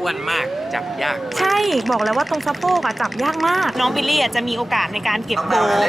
อ้วนมากจับยาก ใช่บอกแล้วว่าตรงสะโพกอะจับยากมาก น้องบิลลี่อะจะมีโอกาสในการเก็บโบว์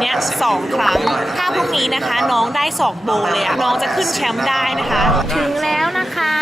เนี่ยสองครั้ง ถ้าพรุ่งนี้นะคะ น้องได้สองโบว์เลยอะน้องจะขึ้นแชมป์ได้นะคะ ถึงแล้วนะคะ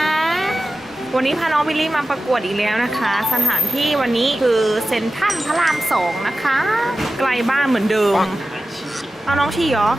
วันนี้พาน้องบิลลี่มาประกวดอีกแล้วนะคะ สถานที่วันนี้คือเซนทรันพระรามสองนะคะ ไกลบ้านเหมือนเดิมเอาน้องฉี่เหรอ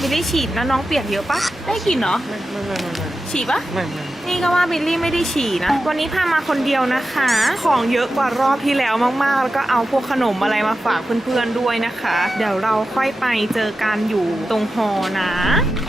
บิลลี่ฉีดแล้วน้องเปียกเยอะปะได้กลินเหรอไม่ไม่ไม่ไม่ไม่ฉี่ปะไม่ไม่ นี่ก็ว่าบิลลี่ไม่ได้ฉี่นะ วันนี้พามาคนเดียวนะคะ ของเยอะกว่ารอบที่แล้วมากๆ แล้วก็เอาพวกขนมอะไรมาฝากเพื่อนๆด้วยนะคะ เดี๋ยวเราค่อยไปเจอกันอยู่ตรงฮอนะ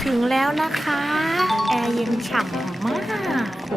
ถึงแล้วนะคะ แอร์เย็นฉ่ำมากโห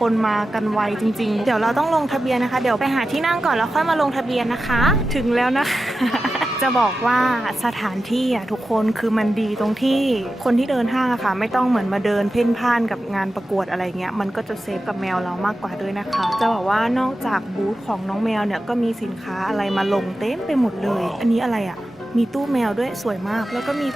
คนมากันไวจริง ๆ เดี๋ยวเราต้องลงทะเบียนนะคะ เดี๋ยวไปหาที่นั่งก่อนแล้วค่อยมาลงทะเบียนนะคะ ถึงแล้วนะคะ จะบอกว่าสถานที่อะทุกคนคือมันดีตรงที่คนที่เดินห้างอะค่ะ ไม่ต้องเหมือนมาเดินเพ่นพ่านกับงานประกวดอะไรเงี้ยมันก็จะเซฟกับแมวเรามากกว่าด้วยนะคะ จะบอกว่านอกจากบูธของน้องแมวเนี่ยก็มีสินค้าอะไรมาลงเต็มไปหมดเลย อันนี้อะไรอะ มีตู้แมวด้วยสวยมาก แล้วก็มี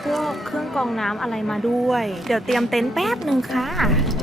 พวกเครื่องกรองน้ำอะไรมาด้วย เดี๋ยวเตรียมเต็นท์แป๊บหนึ่งค่ะ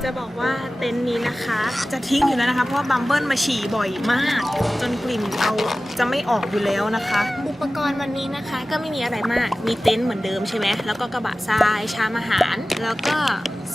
จะบอกว่าเต็นท์นี้นะคะ จะทิ้งอยู่แล้วนะคะ เพราะว่าบัมเบิลมาฉี่บ่อยมาก จนกลิ่นเราจะไม่ออกอยู่แล้วนะคะ อุปกรณ์วันนี้นะคะก็ไม่มีอะไรมาก มีเต็นท์เหมือนเดิมใช่ไหมแล้วก็กระบะทรายชามอาหาร แล้วก็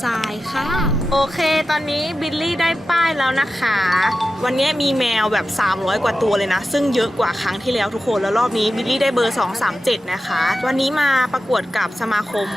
ทรายค่ะ โอเค ตอนนี้บิลลี่ได้ป้ายแล้วนะคะ วันนี้มีแมวแบบ 300 กว่าตัวเลยนะ ซึ่งเยอะกว่าครั้งที่แล้วทุกคนแล้วรอบนี้บิลลี่ได้เบอร์ 237นะคะ วันนี้มาประกวดกับสมาคม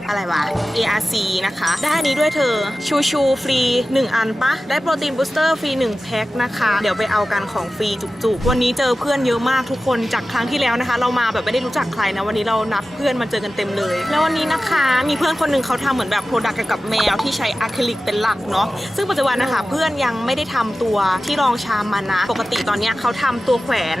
อะไรวะ ARC นะคะ ได้อันนี้ด้วยเธอ ชูชูฟรี 1 อันปะ ได้โปรตีนบูสเตอร์ฟรี 1 แพ็คนะคะ เดี๋ยวไปเอากันของฟรีจุกๆ วันนี้เจอเพื่อนเยอะมากทุกคนจากครั้งที่แล้วนะคะ เรามาแบบไม่ได้รู้จักใครนะ วันนี้เรานัดเพื่อนมาเจอกันเต็มเลย แล้ววันนี้นะคะ มีเพื่อนคนหนึ่งเขาทำเหมือนแบบโปรดักต์เกี่ยวกับแมวที่ใช้อะคริลิกเป็นหลักเนาะ ซึ่งปัจจุบันนะคะเพื่อนยังไม่ได้ทำตัวที่รองชามมานะ ปกติตอนนี้เขาทำตัวแขวน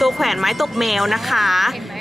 ตัวแขวนไม้ตกแมวนะคะ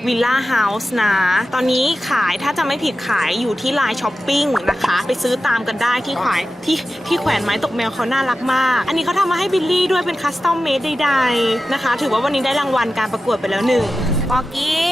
วิลล่าเฮาส์นะ ตอนนี้ขายถ้าจะไม่ผิดขายอยู่ที่ไลน์ช้อปปิ้งนะคะ ไปซื้อตามกันได้ที่ขายที่ที่แขวนไม้ตกแมวเขาน่ารักมาก อันนี้เขาทำมาให้บิลลี่ด้วยเป็นคัสตอมเมดใดๆนะคะ ถือว่าวันนี้ได้รางวัลการประกวดไปแล้วหนึ่งปอกกี้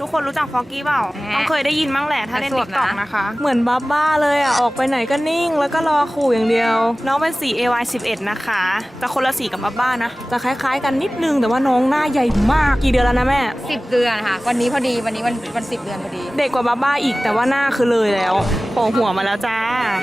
ทุกคนรู้จักฟอกกี้เปล่าแหมต้องเคยได้ยินบ้างแหละถ้าเล่นแต่สติ๊วบกต็อกนะนะคะ เหมือนบับบ้าเลยอะ ออกไปไหนก็นิ่ง แล้วก็รอขู่อย่างเดียว น้องเป็นสี AY11 นะคะจะคนละสีกับบับบ้านะ จะคล้ายๆกันนิดนึงแต่ว่าน้องหน้าใหญ่มากกี่เดือนแล้วนะแม่สิบเดือนค่ะ วันนี้พอดีวันนี้วันวันสิบเดือนพอดี เด็กกว่าบ้าบ้าอีกแต่ว่าหน้าคือเลยแล้วโผล่หัวมาแล้วจ้า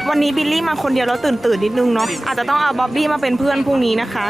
วันนี้บิลลี่มาคนเดียวแล้วตื่นตื่นๆนิดนึงเนาะอาจจะต้องเอาบ๊อบบี้มาเป็นเพื่อนพรุ่งนี้นะคะ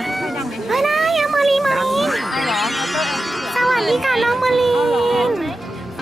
ไม่ได้ยังมารีมารีสวัสดีค่ะน้องมารีน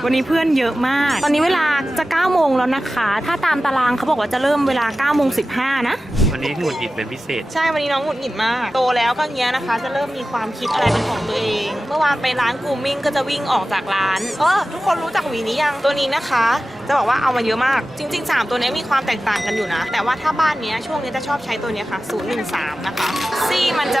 วันนี้เพื่อนเยอะมาก ตอนนี้เวลาจะ9โมงแล้วนะคะ ถ้าตามตารางเขาบอกว่าจะเริ่มเวลา9โมง15 นะ วันนี้หงุดหงิดเป็นพิเศษ ใช่ วันนี้น้องหงุดหงิดมาก โตแล้วก็เงี้ยนะคะ จะเริ่มมีความคิดอะไรเป็นของตัวเอง เมื่อวานไปร้านกูมิ่งก็จะวิ่งออกจากร้าน เออทุกคนรู้จักหวีนี้ยัง ตัวนี้นะคะ จะบอกว่าเอามาเยอะมาก จริง ๆ 3 ตัวนี้มีความแตกต่างกันอยู่นะ แต่ว่าถ้าบ้านเนี้ยช่วงนี้จะชอบใช้ตัวเนี้ยค่ะ 013 นะคะ ซี่มันจะ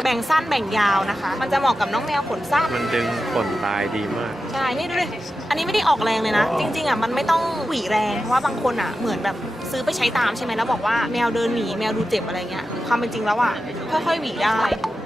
แบ่งสั้นแบ่งยาวนะคะ มันจะเหมาะกับน้องแมวขนสั้น มันดึงขนตายดีมาก ใช่ นี่ดูดิ อันนี้ไม่ได้ออกแรงเลยนะ จริงๆอะมันไม่ต้องหวีแรงเพราะว่าบางคนอะเหมือนแบบซื้อไปใช้ตามใช่ไหมแล้วบอกว่าแมวเดินหนีแมวดูเจ็บอะไรเงี้ยความเป็นจริงแล้วอะค่อยๆหวีได้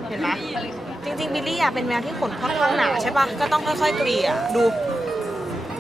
เห็นไหมจริงๆบิลลี่อะเป็นแมวที่ขนค่อนข้างหนาใช่ปะก็ต้องค่อยๆเกลี่ยดู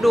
ดู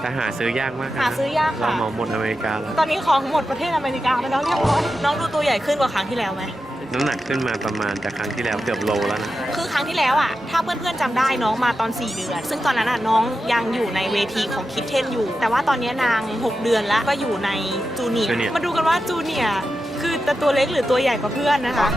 แต่หาซื้อยากมากนะหาซื้อยากค่ะ เราเหมาหมดอเมริกาแล้ว ตอนนี้ของหมดประเทศอเมริกาไปแล้วเรียบร้อยน้องดูตัวใหญ่ขึ้นกว่าครั้งที่แล้วไหม น้ำหนักขึ้นมาประมาณจากครั้งที่แล้วเกือบโลแล้วนะ คือครั้งที่แล้วอะ ถ้าเพื่อนๆจำได้น้องมาตอน 4 เดือน ซึ่งตอนนั้นอะน้องยังอยู่ในเวทีของคิดเทนอยู่ แต่ว่าตอนนี้นาง 6 เดือนแล้วก็อยู่ในจูเนียร์ Junior มาดูกันว่าจูเนียร์คือแต่ตัวเล็กหรือตัวใหญ่กว่าเพื่อนนะคะ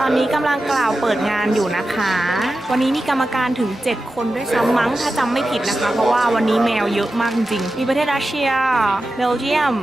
ตอนนี้กำลังกล่าวเปิดงานอยู่นะคะ วันนี้มีกรรมการถึง 7 คนด้วยซ้ำมั้งถ้าจำไม่ผิดนะคะ เพราะว่าวันนี้แมวเยอะมากจริงๆมีประเทศรัสเซีย เบลเยียม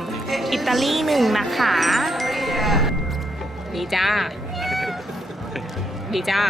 อิตาลีหนึ่งนะคะ ดีจ้า ดีจ้า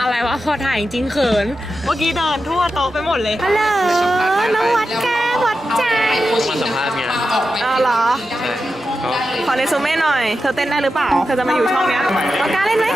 อะไรวะพอถ่ายจริงๆเขิน เมื่อกี้เดินทั่วโต๊ะไปหมดเลย ฮัลโหลน้องวัดแกวัดใจมาสัมภาษณ์งานอ้าวเหรอ ใช่ก็ ขอเรซูเม่หน่อย เธอเต้นได้หรือเปล่า เธอจะมาอยู่ช่องเนี้ยปากกล้าเล่นไหม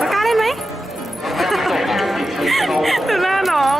ปากกล้าเล่นไหมดูหน้าน้อง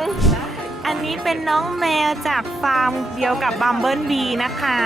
อันนี้เป็นน้องแมวจากฟาร์มเดียวกับบัมเบิลบีนะคะ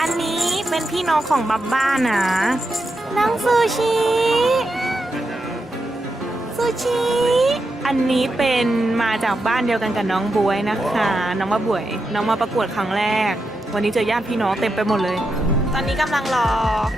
อันนี้เป็นพี่น้องของบับบ้านะน้องซูชิซูชิอันนี้เป็นมาจากบ้านเดียวกันกับน้องบวยนะคะ น้องมาบวย น้องมาประกวดครั้งแรก วันนี้เจอญาติพี่น้องเต็มไปหมดเลย ตอนนี้กำลังรอ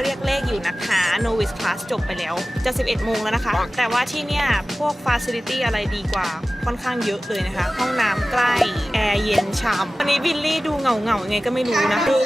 เรียกเลขอยู่นะคะ Novice Class จบไปแล้ว จะ 11 โมงแล้วนะคะ แต่ว่าที่เนี่ย พวก Facility อะไรดีกว่า ค่อนข้างเยอะเลยนะคะ ห้องน้ำใกล้ แอร์เย็นฉ่ำวันนี้บิลลี่ดูเหงาเงาๆยังไงก็ไม่รู้นะดู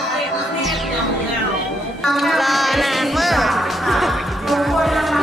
เหงาๆรอนานมาก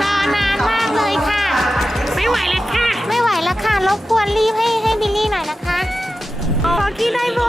รอนานมากเลยค่ะ ไม่ไหวแล้วค่ะ ไม่ไหวแล้วค่ะ รบกวนรีบให้ให้บิลลี่หน่อยนะคะฟอกกี้ได้โบ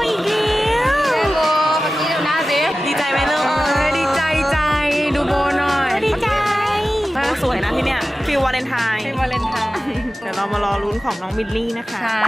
ดี๋ยวเรามารอลุ้นของน้องบิลลี่นะคะใช่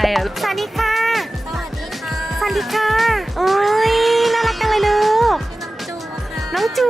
สวัสดีค่ะ สวัสดีค่ะสวัสดีค่ะโอ้ยน่ารักจังเลยลูกจูค่ะน้องจู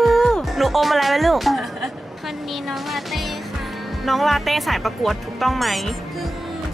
หนูอมอะไรไว้ลูก คนนี้น้องลาเต้ค่ะน้องลาเต้สายประกวดถูกต้องไหม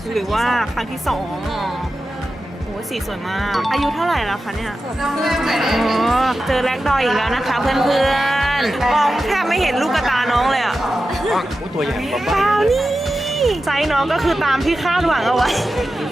เพิ่งหรือว่าครั้งที่สองอ๋อโอ้ยสีสวยมาก อายุเท่าไหร่แล้วคะเนี่ยอ๋อเจอแลกดอยอีกแล้วนะคะ เพื่อนๆมองแทบไม่เห็นลูกกระตาน้องเลยอะตัวใหญ่กว่าเบานี่ ไซส์น้องก็คือตามที่คาดหวังเอาไว้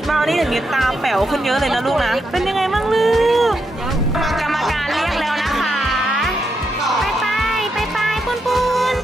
เบานี่เดี๋ยวนี้ตาแป๋วขึ้นเยอะเลยนะลูกนะ เป็นยังไงบ้างลูกกรรมการเรียกแล้วนะคะไปไปไปไปปุนปุน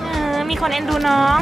เออมีคนเอ็นดูน้อง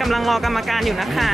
กำลังรอกรรมการอยู่นะคะ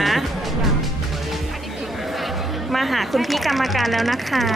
มาหาคุณพี่กรรมการแล้วนะคะ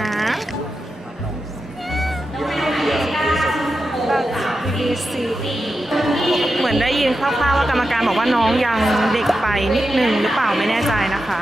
เหมือนได้ยินคร่าวๆว่ากรรมการบอกว่าน้องยังเด็กไปนิดนึงหรือเปล่าไม่แน่ใจนะคะ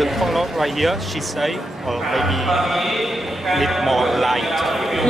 The color right here, she say, or maybe need more light.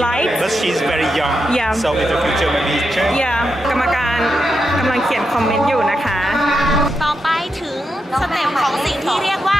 Light But she's very young. Yeah. So in the future, maybe it change. อย่ากรรมการกำลังเขียนคอมเมนต์อยู่นะคะ ต่อไปถึงสเต็ปของสิ่งที่เรียกว่า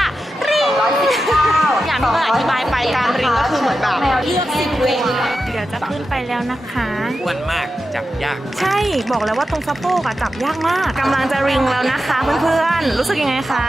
ริง อย่างที่เมื่ออธิบายไปการริงก็คือเหมือนแบบเลือกสิ่งเวงเดี๋ยวจะขึ้นไปแล้วนะคะ อ้วนมากจับยาก ใช่บอกแล้วว่าตรงสะโพกอะจับยากมากกำลังจะริงแล้วนะคะเพื่อนๆรู้สึกยังไงคะ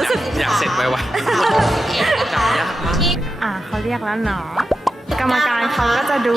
รู้สึกอยากเสร็จไวๆจับยากมากอ่าเขาเรียกแล้วเนาะ กรรมการเขาก็จะดู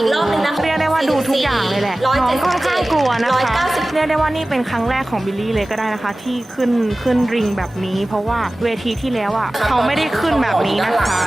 เรียกได้ว่าดูทุกอย่างเลยแหละน้องค่อนข้างกลัวนะคะเรียกได้ว่านี่เป็นครั้งแรกของบิลลี่เลยก็ได้นะคะ ที่ขึ้นขึ้นริงแบบนี้ เพราะว่าเวทีที่แล้วอะเขาไม่ได้ขึ้นแบบนี้นะคะ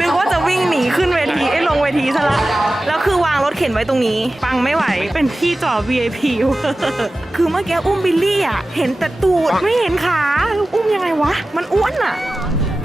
นึกว่าจะวิ่งหนีขึ้นเวทีไอ้ยลงเวทีซะละแล้วคือวางรถเข็นไว้ตรงนี้ ปังไม่ไหวเป็นที่จอด VIP เวอร์คือเมื่อกี้อุ้มบิลลี่อะเห็นแต่ตูดไม่เห็นขาอุ้มยังไงวะ มันอ้วนอะ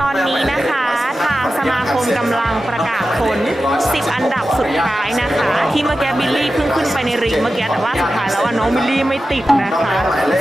ตอนนี้นะคะทางสมาคมกำลังประกาศผล 10 อันดับสุดท้ายนะคะ ที่เมื่อกี้บิลลี่เพิ่งขึ้นไปในริงเมื่อกี้แต่ว่าสุดท้ายแล้วว่าน้องบิลลี่ไม่ติดนะคะ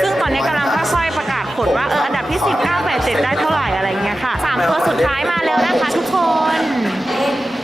ซึ่งตอนนี้กำลังค่อยๆประกาศผลว่าเอออันดับที่ 10 9 8 7 ได้เท่าไหร่อะไรเงี้ยค่ะสามตัวสุดท้ายมาแล้วนะคะทุกคน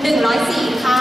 104ค่ะ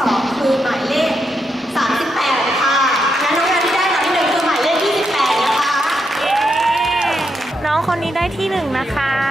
2คือหมายเลขันนี้ได้ที่หนึ่งนะคะ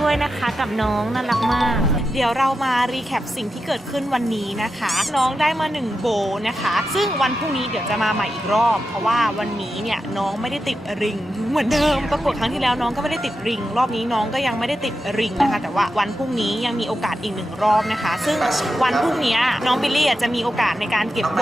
ด้วยนะคะกับน้องน่ารักมาก เดี๋ยวเรามารีแคปสิ่งที่เกิดขึ้นวันนี้นะคะ น้องได้มา 1 โบนะคะ ซึ่งวันพรุ่งนี้เดี๋ยวจะมาใหม่อีกรอบ เพราะว่าวันนี้เนี่ยน้องไม่ได้ติดริง เหมือนเดิมปรากฏครั้งที่แล้วน้องก็ไม่ได้ติดริง รอบนี้น้องก็ยังไม่ได้ติดริงนะคะ แต่ว่าวันพรุ่งนี้ยังมีโอกาสอีกหนึ่งรอบนะคะ ซึ่งวันพรุ่งนี้น้องบิลลี่จะมีโอกาสในการเก็บโบ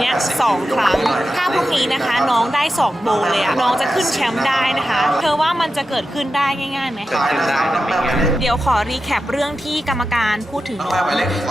เนี่ยสองครั้งถ้าพรุ่งนี้นะคะ น้องได้สองโบเลยอะน้องจะขึ้นแชมป์ได้นะคะ เธอว่ามันจะเกิดขึ้นได้ง่ายๆไหมเกิดขึ้นได้ไม่ง่ายเดี๋ยวขอรีแคปเรื่องที่กรรมการพูดถึงน้อง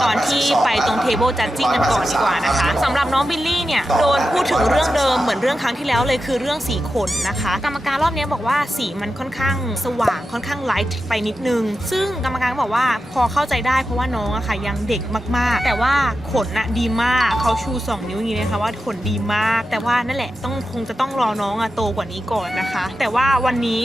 ตอนที่ไปตรงเทเบิลจัดจิ้งกันก่อนดีกว่านะคะสำหรับน้องบิลลี่เนี่ยโดนพูดถึงเรื่องเดิมเหมือนเรื่องครั้งที่แล้วเลยคือเรื่องสีขนนะคะ กรรมการรอบนี้บอกว่าสีมันค่อนข้างสว่างค่อนข้างไลท์ไปนิดนึง ซึ่งกรรมการก็บอกว่าพอเข้าใจได้เพราะว่าน้องอะค่ะยังเด็กมากๆ แต่ว่าขนน่ะดีมากเขาชู 2 นิ้วอย่างนี้นะคะว่าขนดีมาก แต่ว่านั่นแหละต้องคงจะต้องรอน้องอะโตกว่านี้ก่อนนะคะ แต่ว่าวันนี้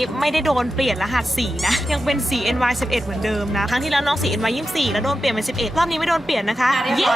ไม่ได้โดนเปลี่ยนรหัสสีนะยังเป็นสี NY 11 เหมือนเดิมนะ ครั้งที่แล้วน้องสี NY 24 แล้วโดนเปลี่ยนเป็น 11 รอบนี้ไม่โดนเปลี่ยนนะคะเย้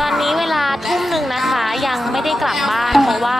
ตอนนี้เวลาทุ่มหนึ่งนะคะยังไม่ได้กลับบ้านเพราะว่า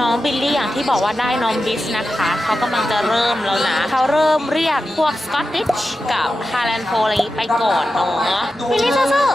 น้องบิลลี่อย่างที่บอกว่าได้น้องบิสนะคะเขากำลังจะเริ่มแล้วนะเขาเริ่มเรียกพวกสกอตติชกับฮาแลนด์โฟอะไรอย่างนี้ไปก่อนเนาะบิลลี่สู้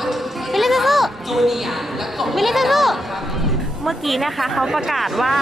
ๆบิลลี่สู้ๆบิลลี่สู้ๆ เมื่อกี้นะคะเขาประกาศว่า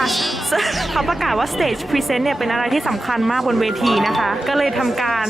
เขาประกาศว่า stage present เนี่ยเป็นอะไรที่สำคัญมากบนเวทีนะคะ ก็เลยทำการ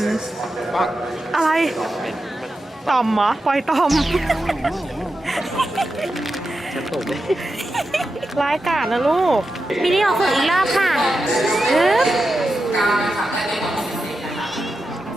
อะไรต่อมเหรอปล่อยต่อมฉันตกเลยร้ายกาจนะลูกมินี่ออกฝึกอีกรอบค่ะฮึบ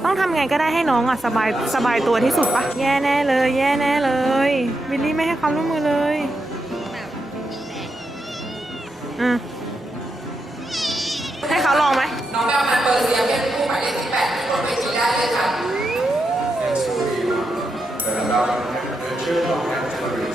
ต้องทำไงก็ได้ให้น้องอะสบายสบายตัวที่สุดปะแย่แน่เลย แย่แน่เลย วิลลี่ไม่ให้ความร่วมมือเลย อืมให้เขาลองไหม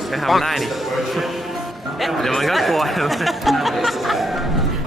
ไปทำได้นี่เดี๋ยวมันก็กลัว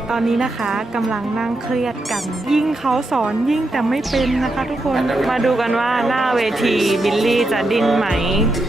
ตอนนี้นะคะกำลังนั่งเครียดกัน ยิ่งเขาสอนยิ่งแต่ไม่เป็นนะคะทุกคนมาดูกันว่าหน้าเวทีบิลลี่จะดิ้นไหม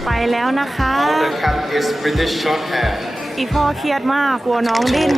ไปแล้วนะคะ The cat is British short hair. อีพ่อเครียดมาก กลัวน้องดิ้น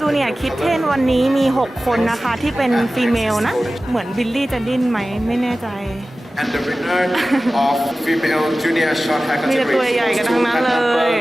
จูเนียร์คิดเทนวันนี้มี 6 คนนะคะที่เป็นฟีเมลนะ เหมือนบิลลี่จะดิ้นไหม ไม่แน่ใจ And the winner of female junior short hair มีแต่ category ตัวใหญ่กันทั้งนั้นเลย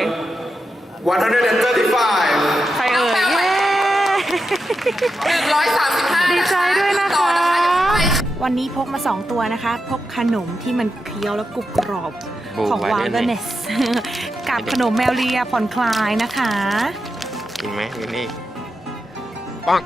135. ใครเอ่ยเย้ดีใจด้วยนะคะ วันนี้พกมา 2 ตัวนะคะ พกขนมที่มันเคี้ยวแล้วกรุบกรอบ Blue ของ Wilderness Wilderness กับขนมแมวเลียผ่อนคลายนะคะ กินไหมกินนี่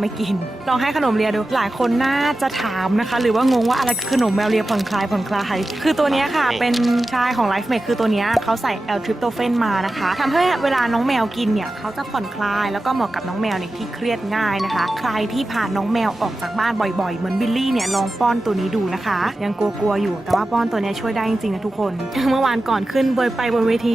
ไม่กิน ลองให้ขนมเลียดู หลายคนน่าจะถามนะคะ หรือว่างงว่าอะไรคือขนมแมวเลียผ่อนคลายผ่อนคลาย คือตัวเนี้ยค่ะนี่เป็นชายของ Life Mate คือตัวเนี้ยเขาใส่แอลทริปโตเฟนมานะคะทำให้เวลาน้องแมวกินเนี่ยเขาจะผ่อนคลาย แล้วก็เหมาะกับน้องแมวเนี่ยที่เครียดง่ายนะคะ ใครที่พาน้องแมวออกจากบ้านบ่อยๆ เหมือนบิลลี่เนี่ยลองป้อนตัวนี้ดูนะคะ ยังกลัวๆอยู่ แต่ว่าป้อนตัวเนี้ยช่วยได้จริงๆนะทุกคน เมื่อวานก่อนขึ้นบนไปบนเวที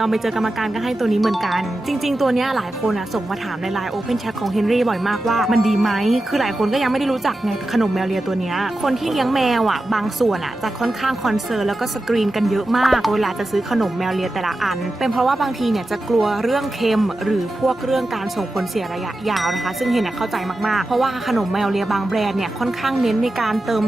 ตอนไปเจอกรรมการก็ให้ตัวนี้เหมือนกัน จริง ๆ ตัวเนี้ยหลายคนอะส่งมาถามในไลน์ Open Chat ของเฮนรี่บ่อยมากว่ามันดีไหม คือหลายคนก็ยังไม่ได้รู้จักไงขนมแมวเลียตัวเนี้ย คนที่เลี้ยงแมวอะ บางส่วนอะจะค่อนข้างคอนเซิร์นแล้วก็สกรีนกันเยอะมาก เวลาจะซื้อขนมแมวเลียแต่ละอัน เป็นเพราะว่าบางทีเนี่ยจะกลัวเรื่องเค็ม หรือพวกเรื่องการส่งผลเสียระยะยาวนะคะ ซึ่งเห็นน่ะเข้าใจมากๆ เพราะว่าขนมแมวเลียบางแบรนด์เนี่ยค่อนข้างเน้นในการเติม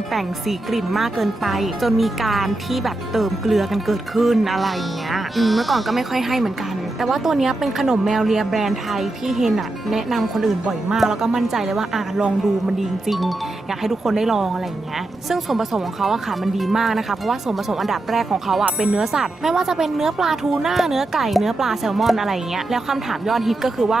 แต่งสีกลิ่นมากเกินไป จนมีการที่แบบเติมเกลือกันเกิดขึ้นอะไรอย่างเงี้ยเมื่อก่อนก็ไม่ค่อยให้เหมือนกัน แต่ว่าตัวนี้เป็นขนมแมวเลียแบรนด์ไทยที่เฮนอะแนะนำคนอื่นบ่อยมาก แล้วก็มั่นใจเลยว่าอะลองดูมันดีจริงๆ อยากให้ทุกคนได้ลองอะไรอย่างเงี้ยซึ่งส่วนผสมของเขาอะค่ะมันดีมากนะคะ เพราะว่าส่วนผสมอันดับแรกของเขาอะเป็นเนื้อสัตว์ ไม่ว่าจะเป็นเนื้อปลาทูน่าเนื้อไก่เนื้อปลาแซลมอนอะไรอย่างเงี้ยแล้วคำถามยอดฮิตก็คือว่า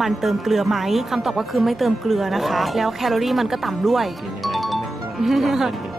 มันเติมเกลือไหมคำตอบก็คือไม่เติมเกลือนะคะ แล้วแคลอรี่มันก็ต่ำด้วยกินยังไงก็ไม่อ้วน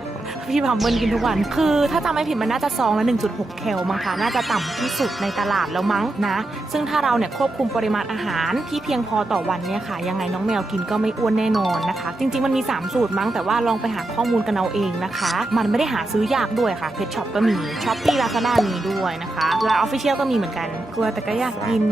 พี่พัมเบิลกินทุกวัน คือถ้าจำไม่ผิดมันน่าจะซองละ 1.6 แคลมั้งคะน่าจะต่ำที่สุดในตลาดแล้วมั้งนะ ซึ่งถ้าเราเนี่ยควบคุมปริมาณอาหารที่เพียงพอต่อวันเนี่ยค่ะ ยังไงน้องแมวกินก็ไม่อ้วนแน่นอนนะคะ จริง ๆ มันมี 3 สูตรมั้งแต่ว่าลองไปหาข้อมูลกันเอาเองนะคะ มันไม่ได้หาซื้อยากด้วยค่ะเพจช็อปก็มีช้อปปี้ลาซาด้ามีด้วยนะคะไลน์ออฟฟิเชียลก็มีเหมือนกันกลัวแต่ก็อยากกิน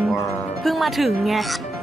เพิ่งมาถึงไง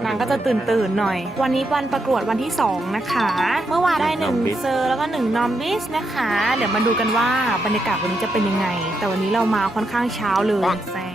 นางก็จะตื่นตื่นๆหน่อย วันนี้วันประกวดวันที่ 2 นะคะ เมื่อวานได้หนึ่งเซอร์แล้วก็หนึ่งนอมบิสนะคะ เดี๋ยวมาดูกันว่าบรรยากาศวันนี้จะเป็นยังไง แต่วันนี้เรามาค่อนข้างเช้าเลยแซ่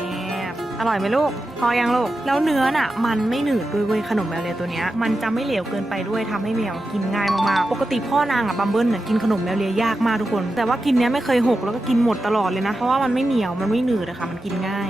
บอร่อยไหมลูก พอยังลูก แล้วเนื้อน่ะ มันไม่หนืดด้วยเว้ยขนมแมวเลยตัวเนี้ย มันจะไม่เหลวเกินไปด้วยทำให้แมวกินง่ายมากๆ ปกติพ่อนางอะบัมเบิลน่ะกินขนมแมวเลียยากมากทุกคน แต่ว่ากินเนี้ยไม่เคยหกแล้วก็กินหมดตลอดเลยนะ เพราะว่ามันไม่เหนียว มันไม่หนืดอะค่ะ มันกินง่าย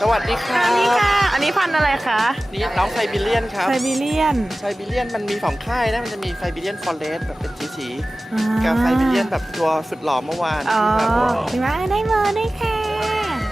สวัสดีสค่ะวัสดีค่ะ อันนี้พันธุ์อะไรคะนี่น้องไซบีเรียนครับ ไซบีเรียน ไซบีเรียนมันมีสองค่ายนะ มันจะมีไซบีเรียนฟอเรสแบบเป็นสีอ่าๆกับไซบีเรียนแบบตัวสุดหล่อเมื่อวานอ๋อที่แบบว่าเห็นไหมได้เบอร์ด้วยค่ะ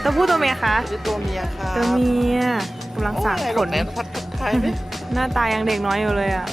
ตัวผู้ตัวเมียคะชื่อตัวเมียครับตัวเมียกำลังสางโอ้ยขนไหนทักทายไหมหน้าตายังเด็กน้อยอยู่เลยอะ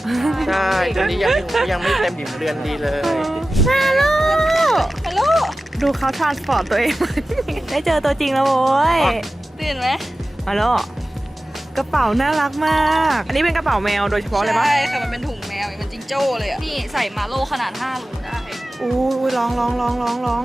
ใช่ ตัวนี้ยังยังไม่เต็มหนึ่งเดือนดีเลยฮัลโหลฮัลโหล ดูเขาทรานสปอร์ตตัวเอง ได้เจอตัวจริงแล้วโว้ยตื่นไหมฮัลโหลกระเป๋าน่ารักมาก อันนี้เป็นกระเป๋าแมวโดยเฉพาะเลยปะใช่ค่ะมันเป็นถุงแมวมันจิงโจ้เลยอะนี่ใส่มาโลขนาด5โลได้อู้ยร้องร้องร้องร้องร้อง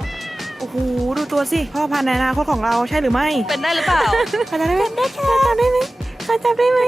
โอ้โหดูตัวสิพ่อพันธุ์ในอนาคตของเราใช่หรือไม่ เป็นได้หรือเปล่าเขาจับได้ไหมเขาจับได้ไหมเขาจับได้ไหม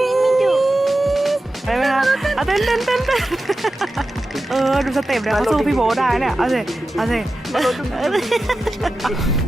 ได้ไหมคะเอาเต้นเต้นเต้น เต้นเออ ดูสเต็ปเดี๋ยวเขาสู้พี่โบทได้เนี่ย เอาสิเอาสิ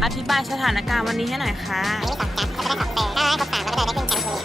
อธิบายสถานการณ์วันนี้ให้หน่อยค่ะ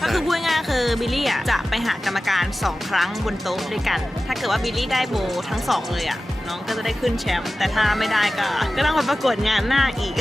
ก็คือพูดง่ายๆคือบิลลี่อะจะไปหากรรมการ 2 ครั้งบนโต๊ะด้วยกัน ถ้าเกิดว่าบิลลี่ได้โบทั้ง 2 เลยอะ น้องก็จะได้ขึ้นแชมป์แต่ถ้าไม่ได้ก็ ก็ต้องไปประกวดงานหน้าอีก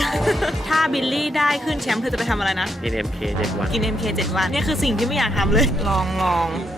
ถ้าบิลลี่ได้ขึ้นแชมป์เธอจะไปทำอะไรนะ กิน MK เจ็ดวัน กิน MK 7วันเนี่ยคือสิ่งที่ไม่อยากทำเลย ลองลองอั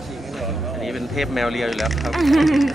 นนี้นี้เป็นเทพแมวเลียอยู่แล้วครับ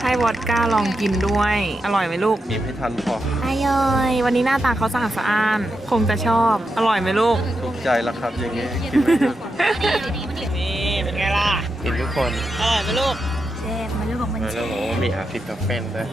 ให้วอดก้าลองกินด้วย อร่อยไหมลูก มีให้ทันพออร่อย วันนี้หน้าตาเขาสะอาดสะอ้าน คงจะชอบ อร่อยไหมลูก ถูกใจแล้วครับอย่างงี้กินไม่หยุดนี่เป็นไงล่ะ กินทุกคน อร่อยไหมลูกเชฟมันเรื่องของมันมาแล้วบอกว่ามีอาฟิตกับแฟนด้วย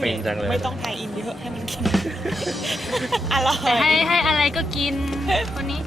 เป็นจังเลย ไม่ต้องไทยอินเยอะให้มันกิน อร่อย ให้ให้อะไรก็กินวันนี้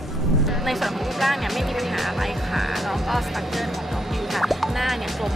ในส่วนของรูปร่างเนี่ยไม่มีปัญหาอะไรค่ะแล้วก็สตรัคเจอร์ของน้องดิวค่ะ หน้าเนี่ยกลม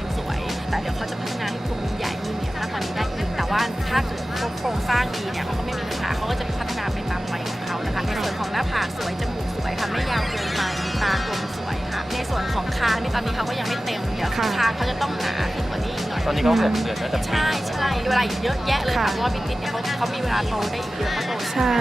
ว่าถ้าเกิดเขาโครงสร้างดีเนี่ยเขาก็ไม่มีปัญหาเขาก็จะพัฒนาไปตามวัยของเขานะคะในส่วนของหน้าผากสวยจมูกสวยค่ะไม่ยาวเกินไปตากลมสวยค่ะ ในส่วนของคางนี่ตอนนี้เขาก็ยังไม่เต็มเดี๋ยวค่ะ คางเขาจะต้องหนาขึ้นกว่านี้อีกหน่อย ตอนนี้ก็หกเดือนแล้วแต่ปีใช่ใช่เวลาอีกเยอะแยะเลยค่ะค่ะ เพราะว่าบิทติสเนี่ยเขาเขามีเวลาโตได้อีกเยอะเขาโตใช่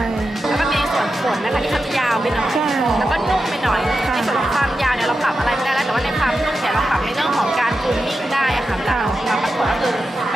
แล้วก็มีในส่วนขนนะคะที่เขาจะยาวไปหน่อยใช่แล้วก็นุ่มไปหน่อย ค่ะในส่วนของความยาวเนี่ยเราปรับอะไรไม่ได้แล้วแต่ว่าในความนุ่มเนี่ยเราปรับในเรื่องของการกรูมมิ่งได้อะค่ะเวลาเราเราประกวดก็คือไม่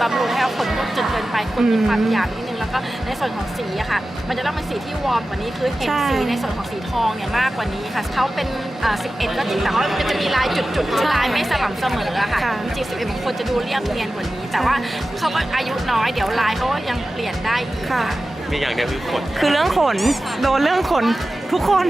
ต้องกรูมบำรุงให้เอาขนนุ่มจนเกินไปขนมีความยาวนิดนึงแล้วก็ในส่วนของสีอะค่ะ มันจะต้องเป็นสีที่วอร์มกว่านี้คือเห็นใช่สีในส่วนของสีทองเนี่ยมากกว่านี้ค่ะเขาเป็นอ่า11 ก็จริงแต่ว่ามันจะมีลายจุดๆคือลายไม่สม่ำเสมออะค่ะค่ะจริงๆ11บางคนจะดูเรียบเนียนกว่านี้ แต่ว่าเขาก็อายุน้อยเดี๋ยวลายเขาก็ยังเปลี่ยนได้อีกค่ะมีอย่างเดียวคือขนคือเรื่องขนโดนเรื่องขนทุกคน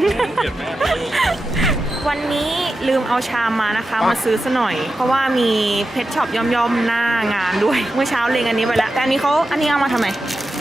วันนี้ลืมเอาชามมานะคะ มาซื้อซะหน่อย เพราะว่ามีเพชรช็อปย่อมๆหน้างานด้วย เมื่อเช้าเลงอันนี้ไปแล้วแต่อันนี้เขาอันนี้เอามาทำไม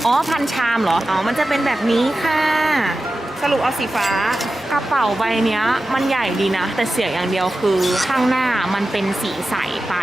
อ๋อพันชามเหรออ๋อมันจะเป็นแบบนี้ค่ะสรุปเอาสีฟ้ากระเป๋าใบเนี้ย มันใหญ่ดีนะ แต่เสียอย่างเดียวคือข้างหน้ามันเป็นสีใสไป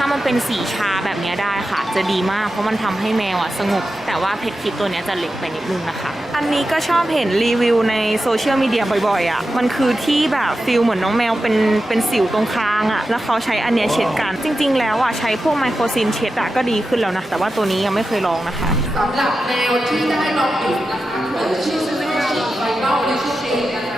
ถ้ามันเป็นสีชาแบบเนี้ยได้ค่ะ จะดีมากเพราะมันทำให้แมวอะสงบ แต่ว่าเพชรคิดตัวเนี้ยจะเล็กไปนิดนึงนะคะ อันนี้ก็ชอบเห็นรีวิวในโซเชียลมีเดียบ่อยๆอะมันคือที่แบบฟิลเหมือนน้องแมวเป็นเป็นสิวตรงคางอะแล้วเขาใช้อันเนี้ยเช็ดกัน จริง ๆ แล้วอะใช้พวกไมโครซินเช็ดอะก็ดีขึ้นแล้วนะแต่ว่าตัวนี้ยังไม่เคยลองนะคะสำหรับแมวที่ได้ลองอยู่นะคะเปิดชื่อว่าฉีดไฟเบ้าในชื่อเองนะค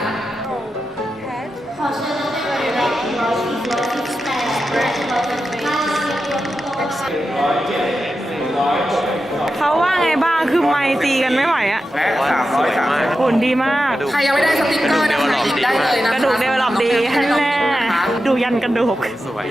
ะขอเชิญน้องแมวหมายเลข140 148และ148 เขาว่าไง บ้าง คือไม่ตีกันไม่ไหวอะและสามร้อยสามสิบหุ่นดีมาก ใครยังไม่ได้สติ๊กเกอร์นะคะหยิบได้เลยนะคะกระดูกเดเวลลอปดีฮันแน่ดูยันกระดูก สวย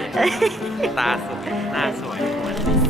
ตาสวยหน้าสวย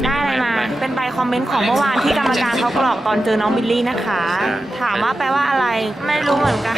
ได้อะไรมา เป็นใบคอมเมนต์ของเมื่อวานที่กรรมการเขากรอกตอนเจอน้องบิลลี่นะคะใช่ถามว่าแปลว่าอะไร ไม่รู้เหมือนกัน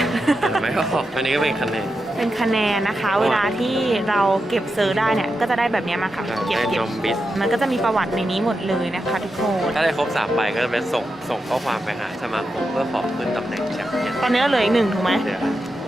ไม่ออกอันนี้ก็เป็นคะแนน เป็นคะแนนนะคะ เวลาที่เราเก็บเซอร์ได้เนี่ยก็จะได้แบบเนี้ยมาค่ะเก็บได้เก็นบมบิสมันก็จะมีประวัติในนี้หมดเลยนะคะทุกคนถ้าได้ครบสามใบก็จะไปส่งส่งข้อความไปหาสมาคมเพื่อขอบคืนตำแหน่งแชมเปี้ยนตอนนี้เหลืออีกหนึ่งถูกไหมเดี๋ยว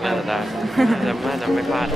น่าจะได้จะน่าจะไม่พลาด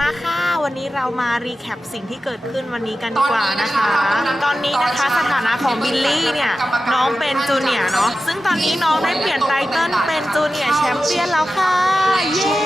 มาค่ะวันนี้เรามารีแคปสิ่งที่เกิดขึ้นวันนี้กันดีกว่านะคะ ตอนนี้นะคะสถานะของบิลลี่เนี่ยน้องเป็นจูเนียร์เนาะซึ่งตอนนี้น้องได้เปลี่ยนไตเติ้ลเป็นจูเนียร์แชมเปี้ยนแล้วค่ะเย้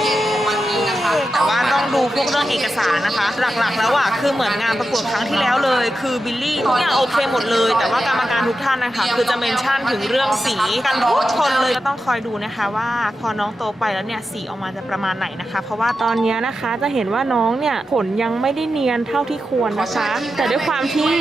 แต่ว่าต้องดูพวกเรื่องเอกสารนะคะ หลักๆแล้วอะคือเหมือนงานประกวดครั้งที่แล้วเลย คือบิลลี่ทุกอย่างโอเคหมดเลย แต่ว่ากรรมการทุกท่านนะคะคือจะเมนชั่นถึงเรื่องสีกันทุกคนเลยก็ต้องคอยดูนะคะว่าพอน้องโตไปแล้วเนี่ยสีออกมาจะประมาณไหนนะคะ เพราะว่าตอนเนี้ยนะคะจะเห็นว่าน้องเนี่ยขนยังไม่ได้เนียนเท่าที่ควรนะคะ แต่ด้วยความที่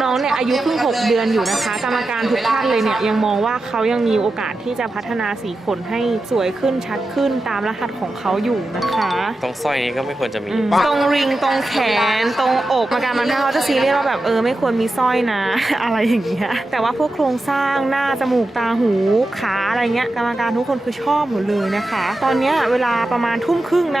น้องเนี่ยอายุเพิ่ง 6 เดือนอยู่นะคะ กรรมการทุกท่านเลยเนี่ยยังมองว่าเขายังมีโอกาสที่จะพัฒนาสีขนให้สวยขึ้นชัดขึ้นตามรหัสของเขาอยู่นะคะตรงสร้อยนี้ก็ไม่ควรจะมีอืมตรงริงตรงแขนตรงอกมาการบางท่านเขาจะซีเรียสว่าแบบเออไม่ควรมีสร้อยนะ อะไรอย่างเงี้ยแต่ว่าพวกโครงสร้างหน้าจมูกตาหูขาอะไรเงี้ยกรรมการทุกคนคือชอบหมดเลยนะคะ ตอนเนี้ยเวลาประมาณทุ่มครึ่งน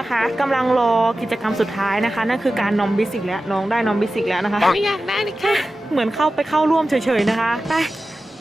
ะคะกำลังรอกิจกรรมสุดท้ายนะคะ นั่นคือการนอมบิสิกแล้วน้องได้นอมบิสิกแล้วนะคะ ไม่อยากได้นี่ค่ะ เหมือนเข้าไปเข้าร่วมเฉยๆนะคะ ไป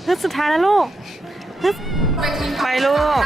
เพื่อสุดท้ายแล้วลูกฮึบไปลูก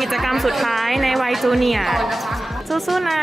กิจกรรมสุดท้ายในวัยจูเนียร์สู้ๆนะ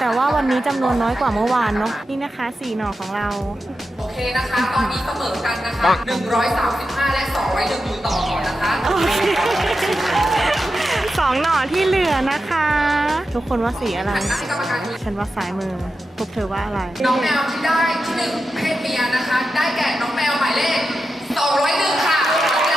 แต่ว่าวันนี้จำนวนน้อยกว่าเมื่อวานเนาะนี่นะคะสี่หน่อของเรา โอเคนะคะ ตอนนี้เสมอกันนะคะ135 และ201อยู่ต่อนะคะโอเคสองหน่อที่เหลือนะคะ ทุกคนว่าสีอะไร ให้กรรมการฉันว่าซ้ายมือพวกเธอว่าอะไร น้องแมวที่ได้ที่หนึ่งเพศเมียนะคะ ได้แก่น้องแมวหมายเลข201ค่ะ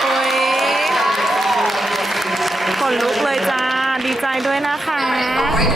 โอ้ยขนลุกเลยจ้า ดีใจด้วยนะคะ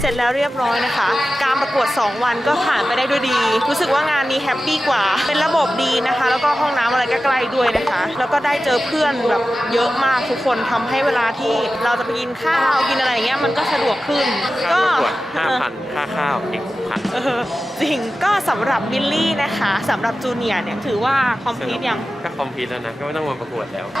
เสร็จแล้วเรียบร้อยนะคะ การประกวด 2 วันก็ผ่านไปได้ด้วยดี รู้สึกว่างานนี้แฮปปี้กว่า เป็นระบบดีนะคะ แล้วก็ห้องน้ำอะไรก็ใกล้ด้วยนะคะ แล้วก็ได้เจอเพื่อนแบบเยอะมากทุกคนทำให้เวลาที่เราจะไปกินข้าวกินอะไรอย่างเงี้ยมันก็สะดวกขึ้นค่าก็ประกวด5,000ค่าข้าวอีก6,000เออจริงก็สำหรับบิลลี่นะคะสำหรับจูเนียร์เนี่ยถือว่าคอมพลีทยังก็คอมพลีทแล้วนะก็ไม่ต้องมาประกวดแล้ว เพ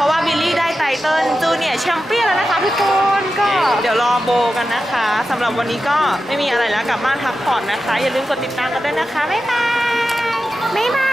ราะว่าบิลลี่ได้ไตเติลจูเนียร์แชมเปี้ยนแล้วนะคะทุกคนก็เดี๋ยวรอโบกันนะคะสำหรับวันนี้ก็ไม่มีอะไรแล้วกลับบ้านพักผ่อนนะคะ อย่าลืมกดติดตามกันด้วยนะคะ บ๊ายบาย บ๊ายบา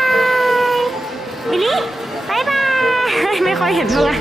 ยบิลลี่บ๊ายบาย ไม่ค่อยเห็นเท่าไหร่